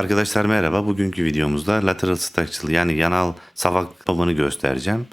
Arkadaşlar merhaba. Bugünkü videomuzda lateral structural yani yanal savak yapımını göstereceğim.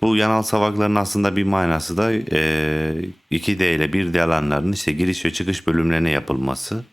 Bu yanal savakların aslında bir manası da eee, 2D ile 1D alanların işte giriş ve çıkış bölümlerine yapılması.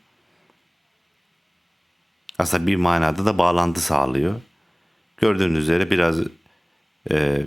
Aslında bir manada da bağlantı sağlıyor. Gördüğünüz üzere biraz eee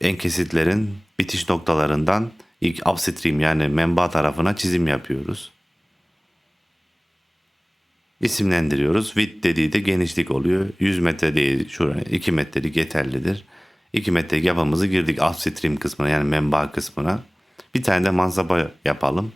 en kesitlerin bitiş noktalarından ilk upstream yani menba tarafına çizim yapıyoruz isimlendiriyoruz. Width dediği de genişlik oluyor. 100 metre değil şuraya 2 metrelik yeterlidir. 2 metrelik yapımızı girdik upstream kısmına yani menba kısmına. Bir tane de mansaba yapalım.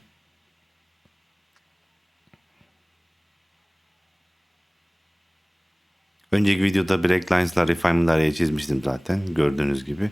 Önceki videoda break lines'lar, refinement'lar çizmiştim zaten gördüğünüz gibi.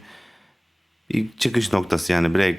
İlk çıkış noktası yani break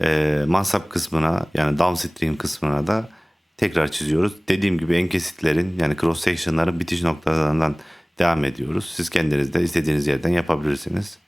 e, mansap kısmına yani downstream kısmına da tekrar çiziyoruz. Dediğim gibi en kesitlerin yani cross section'ların bitiş noktalarından devam ediyoruz. Siz kendiniz de istediğiniz yerden yapabilirsiniz.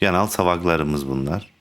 Yanal savaklarımız bunlar.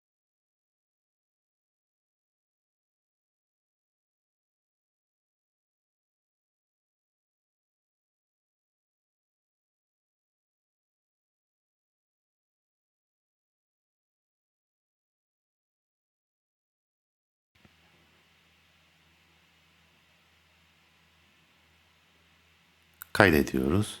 Kaydediyoruz.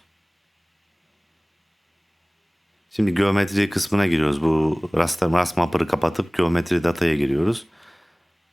Şimdi geometri kısmına giriyoruz. Bu raster rast mapper'ı kapatıp geometri dataya giriyoruz.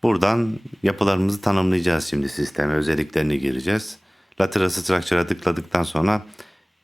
Buradan yapılarımızı tanımlayacağız şimdi sisteme. Özelliklerini gireceğiz. Lateral structure'a tıkladıktan sonra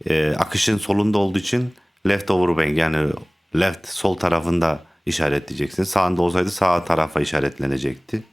e, akışın solunda olduğu için left over bank yani left sol tarafında işaretleyeceksiniz. Sağında olsaydı sağ tarafa işaretlenecekti.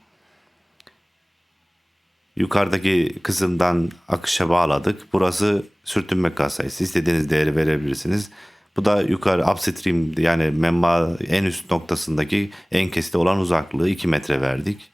Yukarıdaki kısımdan akışa bağladık. Burası sürtünme katsayısı. İstediğiniz değeri verebilirsiniz. Bu da yukarı upstream yani menba en üst noktasındaki en kesite olan uzaklığı 2 metre verdik.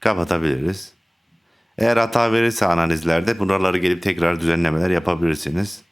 Kapatabiliriz. Eğer hata verirse analizlerde buraları gelip tekrar düzenlemeler yapabilirsiniz.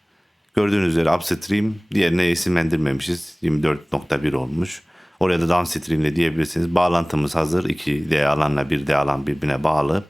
Gördüğünüz üzere upstream diğerine isimlendirmemişiz. 24.1 olmuş. Oraya da downstream de diyebilirsiniz. Bağlantımız hazır. 2D alanla 1D alan birbirine bağlı.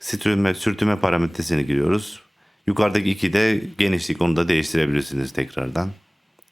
Sürtünme, sürtünme parametresini giriyoruz. Yukarıdaki 2D genişlik onu da değiştirebilirsiniz tekrardan.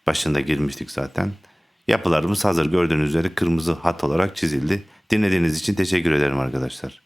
Başında girmiştik zaten. Yapılarımız hazır. Gördüğünüz üzere kırmızı hat olarak çizildi. Dinlediğiniz için teşekkür ederim arkadaşlar.